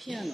피아노.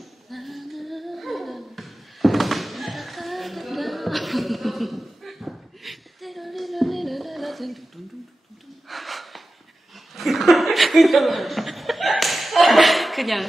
그냥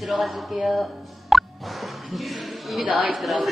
들어가 줄게요. 이미 나와 있더라고.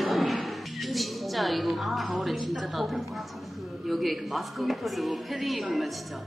진짜 이거 겨울에 진짜 따뜻할 것 같아. 여기에 그 마스크 쓰고 패딩 입으면 진짜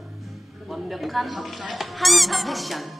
완벽한 한차 패션.